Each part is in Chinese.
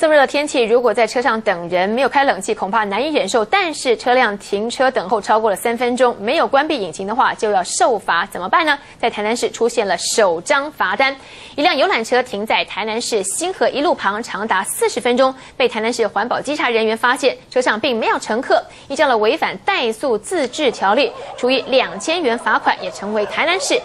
这么热的天气，如果在车上等人没有开冷气，恐怕难以忍受。但是车辆停车等候超过了三分钟，没有关闭引擎的话，就要受罚，怎么办呢？在台南市出现了首张罚单，一辆游览车停在台南市新河一路旁，长达四十分钟，被台南市环保稽查人员发现车上并没有乘客，依照了违反怠速自治条例，处以两千元罚款，也成为台南市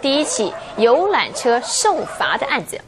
第一起游览车受罚的案子。